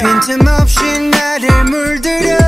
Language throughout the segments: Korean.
빈틈없이 나를 물들여.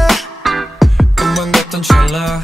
꿈만 같던 찰나.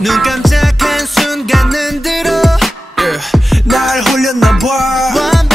눈 깜짝한 순간은 들어. Yeah. 날 홀렸나 봐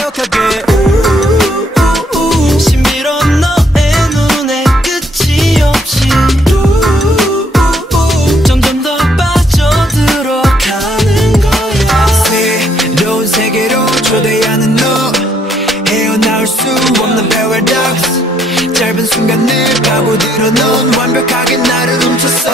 짧은 순간을 파고들어 넌 완벽하게 나를 훔쳤어.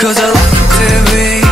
Cause I like it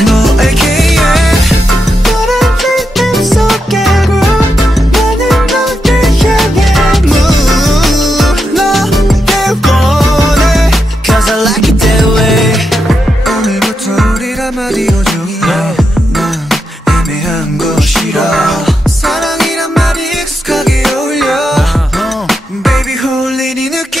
Baby 홀린 이 느낌.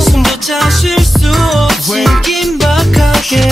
숨조차 쉴 수 없이 긴박하게.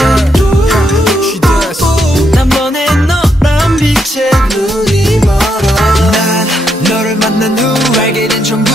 난 번에 너란 빛에 눈이 멀어. 난 너를 만난 후 알게 된 천국.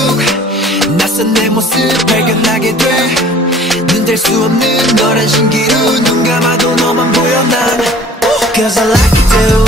낯선 내 모습 발견하게 돼눈 뗄수 없는 너란 신기루. 눈 감아도 너만 보여 난. Cause I like it that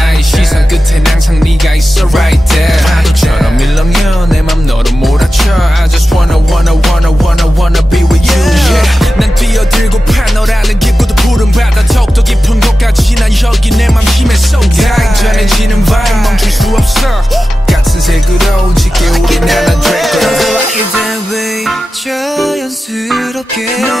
que no